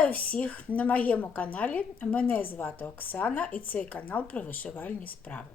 Вітаю всіх на моєму каналі. Мене звати Оксана і цей канал про вишивальні справи.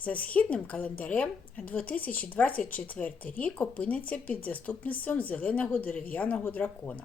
За східним календарем 2024 рік опиниться під заступництвом зеленого дерев'яного дракона.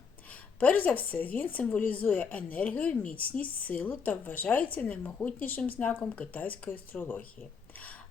Перш за все, він символізує енергію, міцність, силу та вважається наймогутнішим знаком китайської астрології.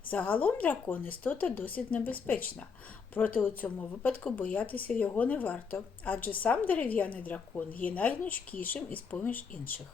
Загалом дракон істота досить небезпечна, проте у цьому випадку боятися його не варто, адже сам дерев'яний дракон є найгнучкішим із поміж інших.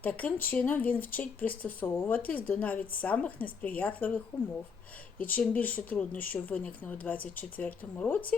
Таким чином він вчить пристосовуватись до навіть самих несприятливих умов, і чим більше труднощів виникне у 2024 році,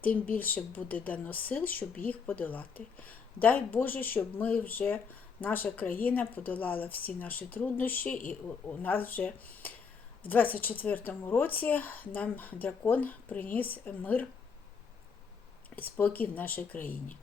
тим більше буде дано сил, щоб їх подолати. Дай Боже, щоб ми вже, наша країна подолала всі наші труднощі, і у нас вже в 24-му році нам дракон приніс мир і спокій в нашій країні.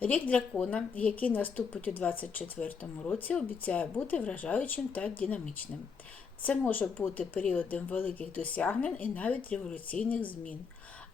Рік дракона, який наступить у 24-му році, обіцяє бути вражаючим та динамічним. Це може бути періодом великих досягнень і навіть революційних змін.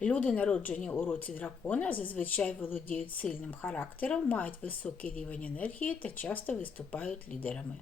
Люди, народжені у році дракона, зазвичай володіють сильним характером, мають високий рівень енергії та часто виступають лідерами.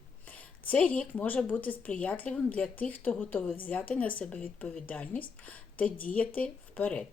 Цей рік може бути сприятливим для тих, хто готовий взяти на себе відповідальність та діяти вперед.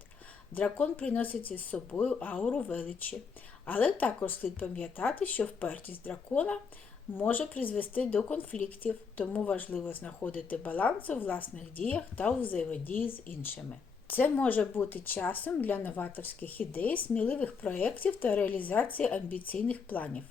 Дракон приносить із собою ауру величі, але також слід пам'ятати, що впертість дракона може призвести до конфліктів, тому важливо знаходити баланс у власних діях та у взаємодії з іншими. Це може бути часом для новаторських ідей, сміливих проєктів та реалізації амбіційних планів.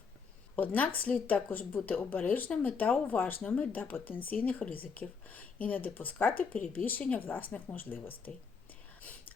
Однак слід також бути обережними та уважними до потенційних ризиків і не допускати перебільшення власних можливостей.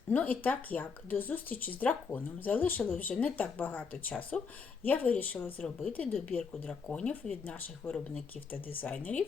Ну і так як до зустрічі з драконом залишили вже не так багато часу, я вирішила зробити добірку драконів від наших виробників та дизайнерів,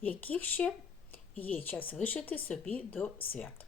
яких ще є час вишити собі до свят.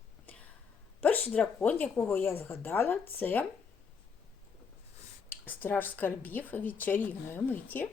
Перший дракон, якого я згадала, це страж скарбів від чарівної миті.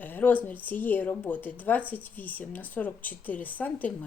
Е, Розмір цієї роботи 28 на 44 см.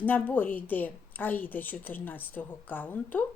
В наборі йде аїда 14 каунту,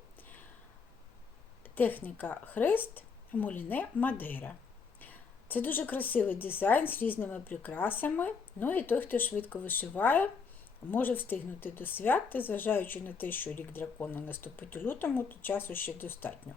техніка хрест, муліне Мадейра. Це дуже красивий дизайн з різними прикрасами. Ну і той, хто швидко вишиває, може встигнути до свят, зважаючи на те, що рік дракона наступить у лютому, то часу ще достатньо.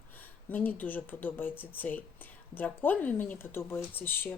Мені дуже подобається цей дракон, він мені подобається ще,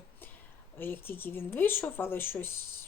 як тільки він вийшов, але щось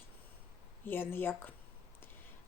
я ніяк,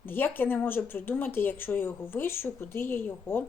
ніяк я не можу придумати, якщо я його вищу, куди я його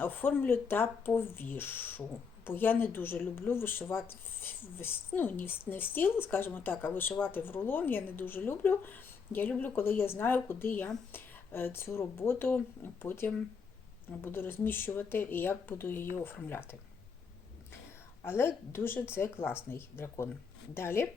оформлю та повішу. Бо я не дуже люблю вишивати в- ну, не в- стіл, скажімо так, а вишивати в рулон я не дуже люблю. Я люблю, коли я знаю, куди я е, цю роботу потім буду розміщувати і як буду її оформляти. Але дуже це класний дракон. Далі.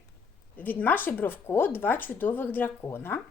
Від Маші Бровко два чудових дракона.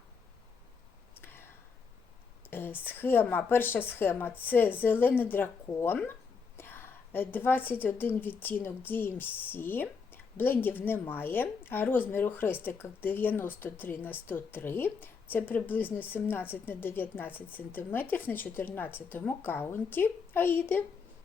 Е, Схема, перша схема це зелений дракон. Е, 21 відтінок DMC. Блендів немає, а розмір у хрестиках 93 на 103. Це приблизно 17 на 19 см на 14 каунті аїди.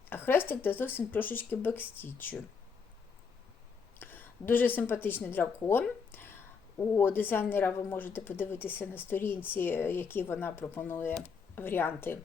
А хрестик де зовсім трошечки бекстічу. Дуже симпатичний дракон. У дизайнера ви можете подивитися на сторінці, які вона пропонує варіанти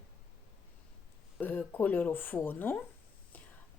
е, кольору фону.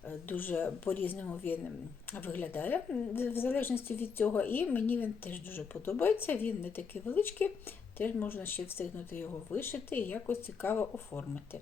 Е, Дуже по-різному він виглядає, в залежності від цього. І мені він теж дуже подобається. Він не такий величкий, теж можна ще встигнути його вишити і якось цікаво оформити.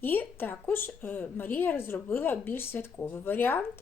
І також е, Марія розробила більш святковий варіант.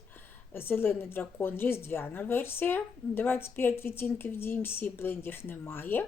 Зелений дракон різдвяна версія. 25 відтінків DMC блендів немає.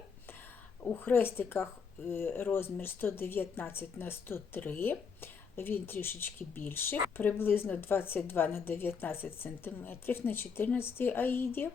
У хрестиках е, розмір 119 на 103. Він трішечки більший, приблизно 22 на 19 см на 14 аїді.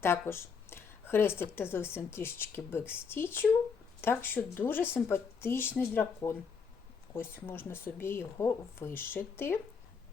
Також хрестик та зовсім трішечки бекстічу. Так що дуже симпатичний дракон. Ось можна собі його вишити.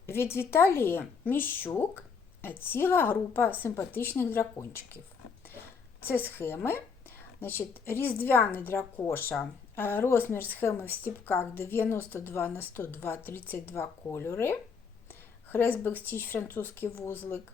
Від Віталії Міщук ціла група симпатичних дракончиків. Це схеми. Значить, Різдвяний дракоша Розмір схеми в стіпках 92 на 102 32 кольори. Хрест бекстіч французький вузлик.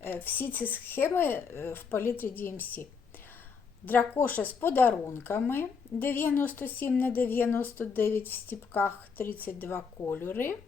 Е, Всі ці схеми е, в палітрі DMC. Дракоша з подарунками 97 на 99 в стіпках 32 кольори.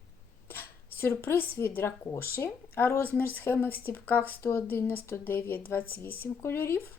Сюрприз від дракоші, а розмір схеми в стіпках 101 на 109 28 кольорів.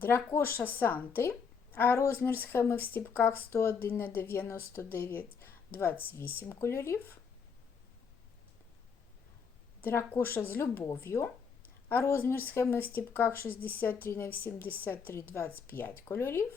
Дракоша Санти, а розмір схеми в стіпках 101 на 99 28 кольорів. Дракоша з любов'ю, а розмір схеми в стіпках 63 на 83 25 кольорів.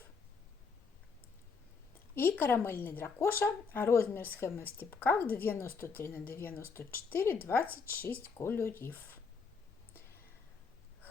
І карамельний дракоша, а розмір схеми в стіпках 93 на 94 26 кольорів.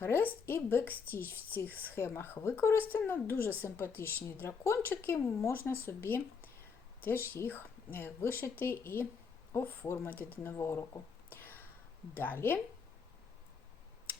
Хрест і бекстіч в цих схемах використано. Дуже симпатичні дракончики, можна собі теж їх е, вишити і оформити до нового року. Далі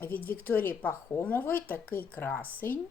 від Вікторії Пахомової такий красень,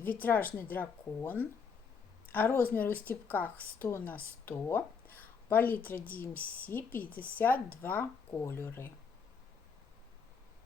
вітражний дракон, а розмір у стіпках 100 на 100, палітра DMC 52 кольори.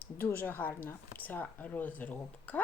Дуже гарна ця розробка.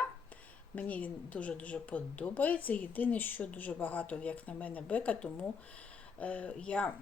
Мені він дуже-дуже подобається. Єдине, що дуже багато, як на мене, бека, тому е, я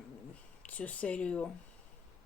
цю серію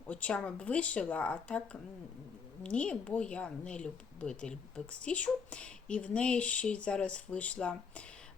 очами б вишила, а так ні, бо я не любитель бекстічу. І в неї ще й зараз вийшла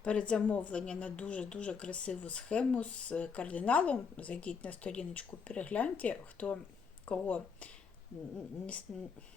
передзамовлення на дуже-дуже красиву схему з кардиналом. Зайдіть на сторіночку, перегляньте, хто кого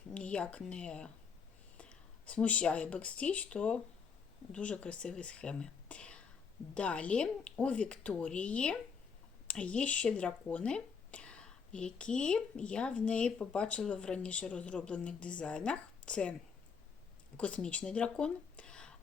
ніяк не смущає бекстіч, то дуже красиві схеми. Далі у Вікторії є ще дракони які я в неї побачила в раніше розроблених дизайнах. Це космічний дракон,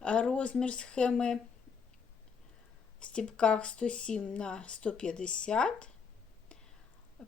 розмір схеми в стіпках 107 на 150,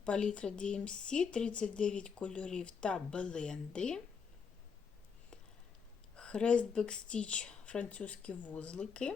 палітра DMC, 39 кольорів та бленди. Хрест бекстіч французькі вузлики.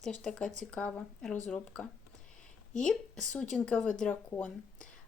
Теж така цікава розробка. І сутінковий дракон.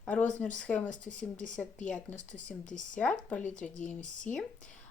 Розмір схеми 175 на 170, палітра DMC,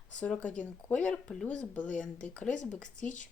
41 колір плюс бленди. Крес бекстіч,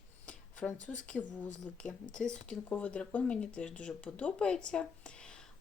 французькі вузлики. Цей сутінковий дракон мені теж дуже подобається,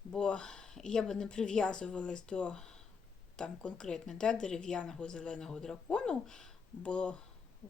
бо я би не прив'язувалась до там конкретно да, дерев'яного зеленого дракону, бо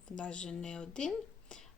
в нас же не один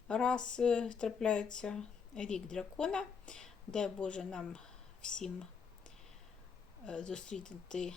раз е, трапляється рік дракона. Дай Боже нам всім е, зустріти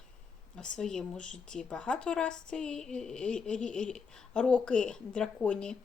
в своєму житті багато раз ці роки драконі.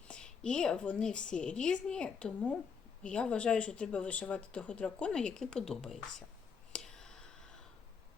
І вони всі різні, тому я вважаю, що треба вишивати того дракона, який подобається.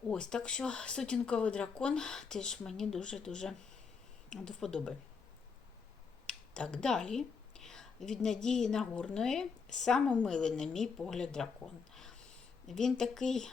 Ось, так що сутінковий дракон теж мені дуже-дуже до вподоби. Так, далі від Надії Нагорної саме на мій погляд, дракон. Він такий,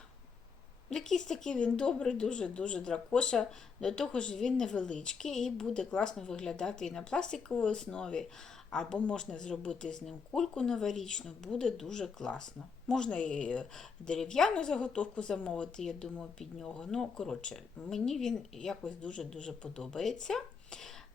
якийсь такий він добрий, дуже-дуже дракоша. До того ж, він невеличкий і буде класно виглядати і на пластиковій основі, або можна зробити з ним кульку новорічну, буде дуже класно. Можна і дерев'яну заготовку замовити, я думаю, під нього. Ну, коротше, мені він якось дуже-дуже подобається.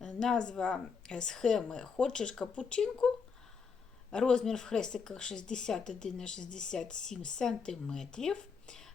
Назва схеми Хочеш капучинку. Розмір в хрестиках 61 на 67 см,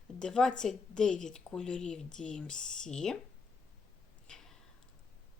29 кольорів DMC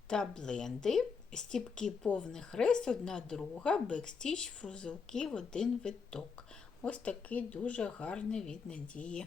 та бленди, стіпки повний хрест, одна друга, бекстіч, фрузелки в один виток. Ось такий дуже гарний від надії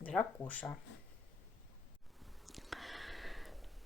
дракоша.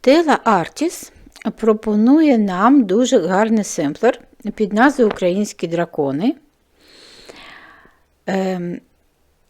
Тела Artis пропонує нам дуже гарний семплер під назвою Українські дракони. Ем,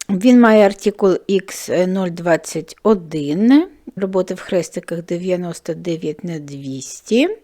він має артикул X021, роботи в хрестиках 99 на 200.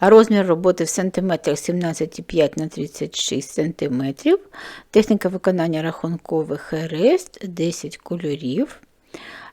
Розмір роботи в сантиметрах 17,5 на 36 см. Техніка виконання рахункових хрест 10 кольорів.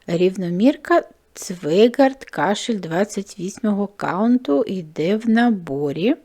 Рівномірка Цвейгард кашель 28 каунту йде в наборі.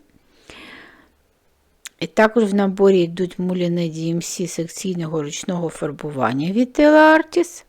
І також в наборі йдуть муліне DMC секційного ручного фарбування від Artis.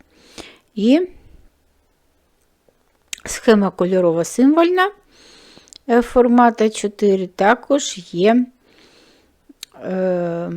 І схема кольорова символьна е, формата 4 також є. Е,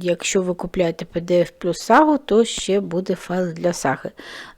Якщо ви купляєте PDF плюс сагу, то ще буде файл для саги.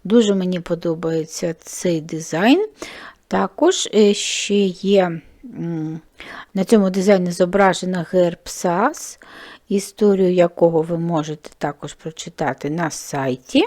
Дуже мені подобається цей дизайн. Також е, ще є на цьому дизайні зображена герб SAS, історію якого ви можете також прочитати на сайті.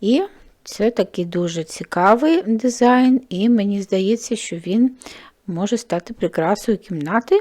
І це такий дуже цікавий дизайн, і мені здається, що він може стати прикрасою кімнати,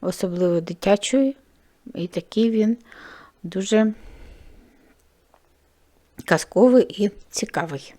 особливо дитячої. І такий він дуже казковий і цікавий.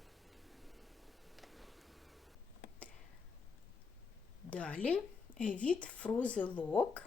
Далі від Фрузелок.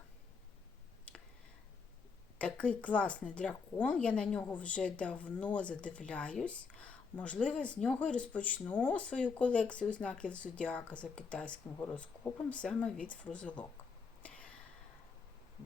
Такий класний дракон, я на нього вже давно задивляюсь. Можливо, з нього і розпочну свою колекцію знаків Зодіака за китайським гороскопом саме від Фрузелок.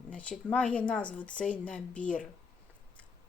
Значить, Має назву цей набір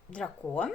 дракон.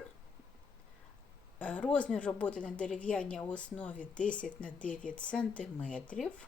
Розмір роботи на дерев'яній основі 10 на 9 см,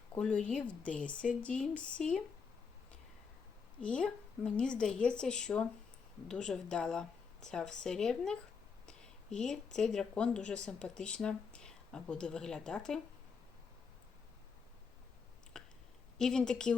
кольорів 10 DMC. І мені здається, що дуже вдала ця в них. І цей дракон дуже симпатично буде виглядати. І він такий,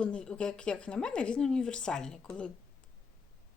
як, на мене, він універсальний. Коли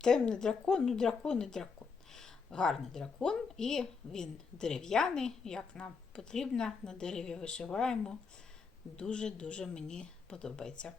темний дракон, ну дракон і дракон. Гарний дракон, і він дерев'яний, як нам потрібно, на дереві вишиваємо. Дуже-дуже мені подобається.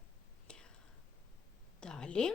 Далі,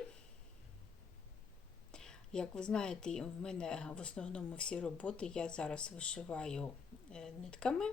як ви знаєте, в мене в основному всі роботи я зараз вишиваю е, нитками.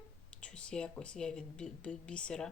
Щось якось я від бісера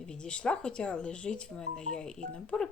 відійшла, хоча лежить в мене, я і набори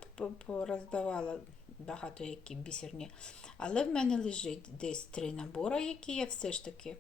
пороздавала, багато які бісерні. Але в мене лежить десь три набори, які я все ж таки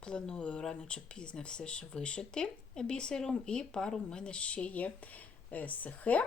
планую рано чи пізно все ж вишити бісером. І пару в мене ще є е, схем,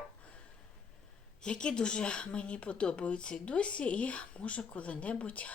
які дуже мені подобаються досі, і може коли-небудь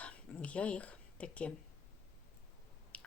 я їх таки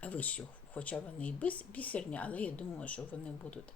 вишю. Хоча вони і бісерні, але я думаю, що вони будуть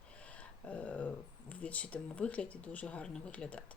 Е, в відшитому вигляді дуже гарно виглядати.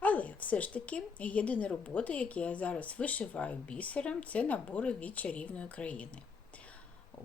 Але все ж таки єдині роботи, які я зараз вишиваю бісером, це набори від чарівної країни.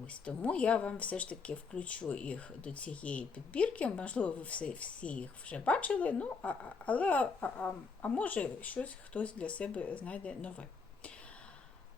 Ось Тому я вам все ж таки включу їх до цієї підбірки. Можливо, ви всі, всі їх вже бачили, ну, а, але а, а, а може щось хтось для себе знайде нове.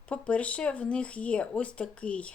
По-перше, в них є ось такий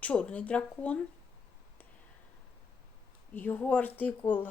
чорний дракон. Його артикул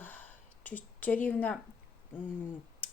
чарівна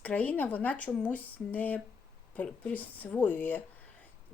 країна, вона чомусь не присвоює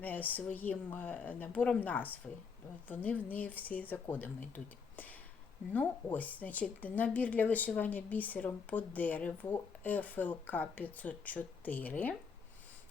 е, своїм е, набором назви. Вони в неї всі за кодами йдуть. Ну, ось, значить, набір для вишивання бісером по дереву FLK 504.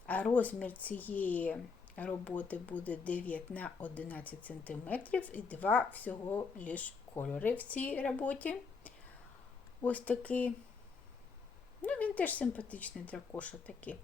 А розмір цієї роботи буде 9 на 11 см і два всього лиш кольори в цій роботі. Ось такий. Ну, він теж симпатичний дракоша такий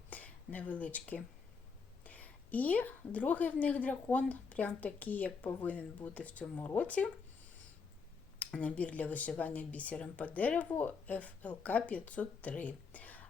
невеличкий. І другий в них дракон, прям такий, як повинен бути в цьому році. Набір для вишивання бісером по дереву FLK 503.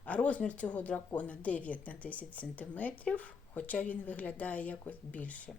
А розмір цього дракона 9 на 10 см, хоча він виглядає якось більше.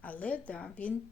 Але да, він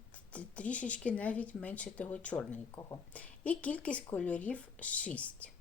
трішечки навіть менше того чорненького. І кількість кольорів 6.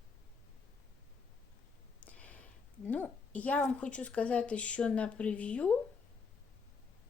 Ну, я вам хочу сказати, що на прев'ю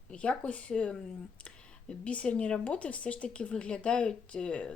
якось ем, бісерні роботи все ж таки виглядають е,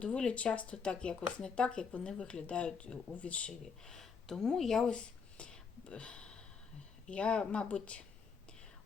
доволі часто так, якось не так, як вони виглядають у відшиві. Тому я ось, я, мабуть,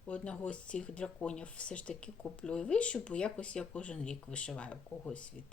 одного з цих драконів все ж таки куплю і вищу, бо якось я кожен рік вишиваю когось від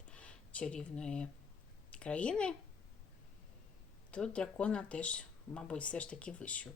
чарівної країни, то дракона теж, мабуть, все ж таки вищу.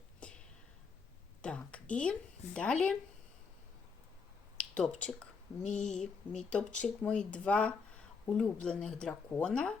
Так, і далі топчик. Мій мій топчик, мої два улюблених дракона.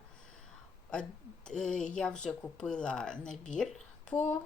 Е, Я вже купила набір по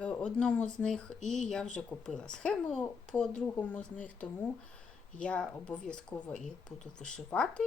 е, одному з них, і я вже купила схему по другому з них, тому я обов'язково їх буду вишивати.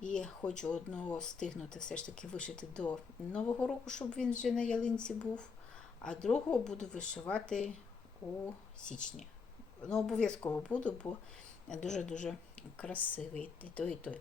І хочу одного встигнути все ж таки вишити до Нового року, щоб він вже на ялинці був, а другого буду вишивати у січні. Ну, обов'язково буду, бо дуже-дуже красивий і той, і той.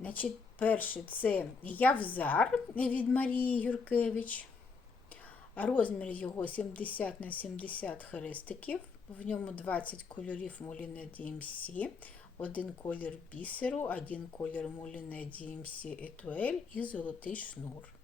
Значить, перше це Явзар від Марії Юркевич. Розмір його 70 на 70 хрестиків. В ньому 20 кольорів Муліне DMC, один колір бісеру, один колір Муліне DMC Етуель і золотий шнур.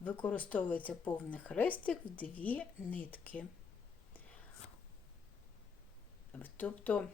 Використовується повний хрестик в дві нитки. Тобто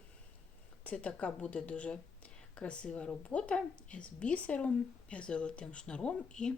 це така буде дуже красива робота з бісером, з золотим шнуром і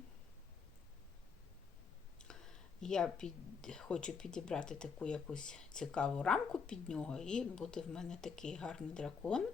я під, хочу підібрати таку якусь цікаву рамку під нього, і буде в мене такий гарний дракон.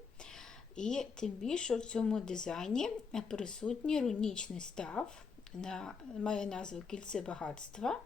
І тим більше в цьому дизайні присутній рунічний став, на, має назву Кільце багатства.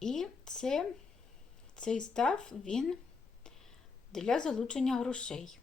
І це, цей став він для залучення грошей.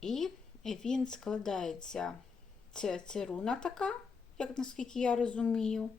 І він складається, це, це руна така як наскільки я розумію.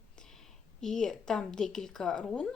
І там декілька рун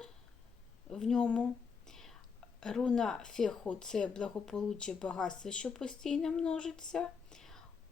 в ньому. Руна феху це благополуччя багатство, що постійно множиться.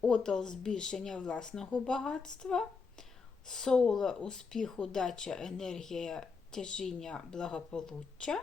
Отал збільшення власного багатства, соула успіх, удача, енергія, тяжіння, благополуччя.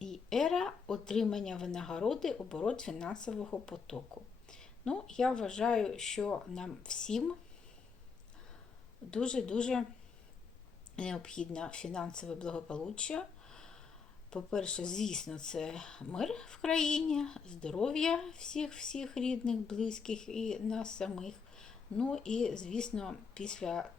І ера отримання винагороди, оборот фінансового потоку. Ну, я вважаю, що нам всім дуже-дуже необхідне фінансове благополуччя. По-перше, звісно, це мир в країні, здоров'я всіх всіх рідних, близьких і нас самих. Ну і, звісно, після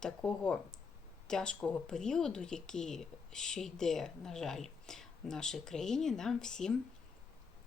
такого тяжкого періоду, який ще йде, на жаль, в нашій країні, нам всім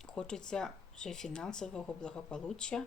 хочеться вже фінансового благополуччя,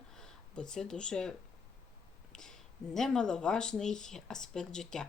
бо це дуже немаловажний аспект життя.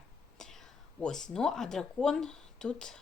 Ось, ну, а дракон тут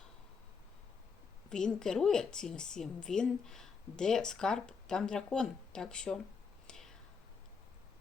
він керує цим всім, він де скарб, там дракон. Так що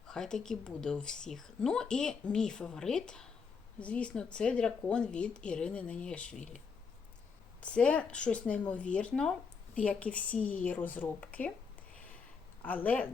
хай таки буде у всіх. Ну і мій фаворит, звісно, це дракон від Ірини Наніашвілі. Це щось неймовірно, як і всі її розробки. Але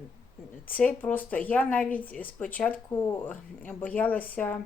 це просто я навіть спочатку боялася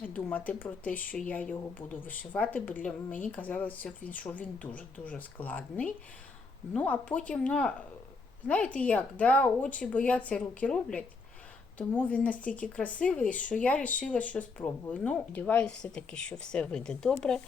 думати про те, що я його буду вишивати, бо для мені казалося, що він дуже-дуже складний. Ну, а потім, ну, знаєте як, да, очі бояться, руки роблять. Тому він настільки красивий, що я вирішила, що спробую. Ну, сподіваюся, все-таки, що все вийде добре,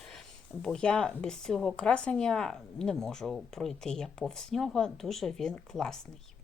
бо я без цього красення не можу пройти. Я повз нього, дуже він класний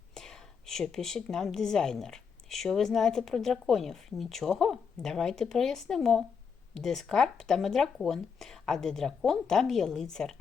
що пише нам дизайнер. Що ви знаєте про драконів? Нічого? Давайте прояснимо. Де скарб, там і дракон, а де дракон, там є лицар.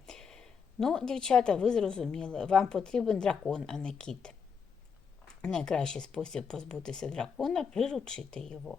Ну, дівчата, ви зрозуміли, вам потрібен дракон, а не кіт. Найкращий спосіб позбутися дракона приручити його.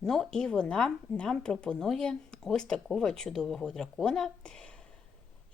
Ну, і вона нам пропонує ось такого чудового дракона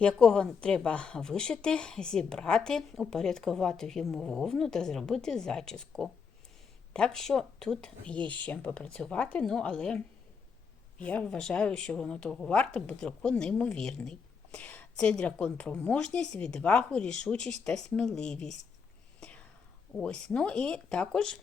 якого треба вишити, зібрати, упорядкувати йому вовну та зробити зачіску. Так що тут є з чим попрацювати, ну, але я вважаю, що воно того варто, бо дракон неймовірний. Цей дракон про мужність, відвагу, рішучість та сміливість. Ось, ну і також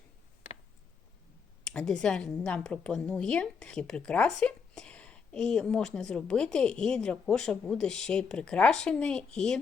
дизайн нам пропонує такі прикраси. І можна зробити, і дракоша буде ще й прикрашений, і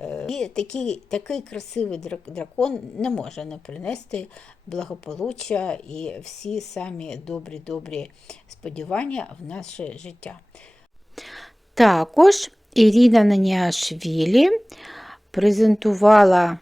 е, і такий такий красивий дракон не може не принести благополуччя і всі самі добрі-добрі сподівання в наше життя. Також Ірина Наніашвілі презентувала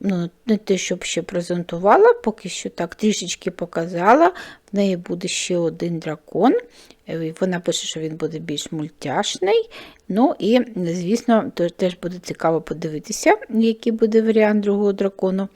ну, не те, щоб ще презентувала, поки що так трішечки показала. В неї буде ще один дракон. Е, Вона пише, що він буде більш мультяшний. Ну і, звісно, теж буде цікаво подивитися, який буде варіант другого дракону.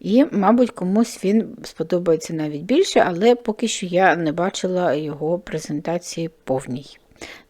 І, мабуть, комусь він сподобається навіть більше, але поки що я не бачила його презентації повній.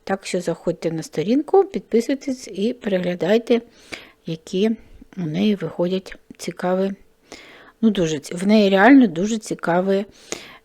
Так що заходьте на сторінку, підписуйтесь і переглядайте, які у неї виходять цікаві. Ну, дуже, в неї реально дуже цікаві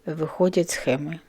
виходять схеми.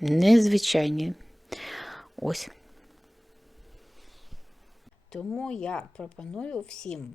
Незвичайні. Ось. Тому я пропоную всім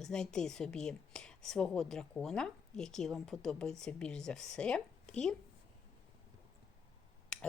знайти собі свого дракона, який вам подобається більш за все, і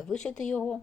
вишити його.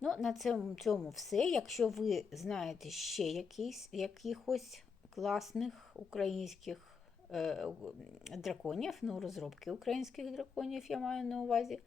Ну, на цьому, цьому все. Якщо ви знаєте ще якісь, якихось класних українських е, драконів, ну, розробки українських драконів я маю на увазі,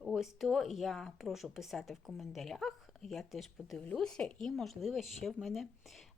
ось то я прошу писати в коментарях. Я теж подивлюся, і, можливо, ще в мене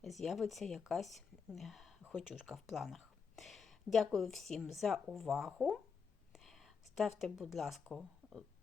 з'явиться якась хочушка в планах. Дякую всім за увагу. Ставте, будь ласка,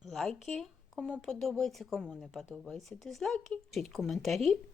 лайки, кому подобається, кому не подобається дизлайки. Пишіть коментарі.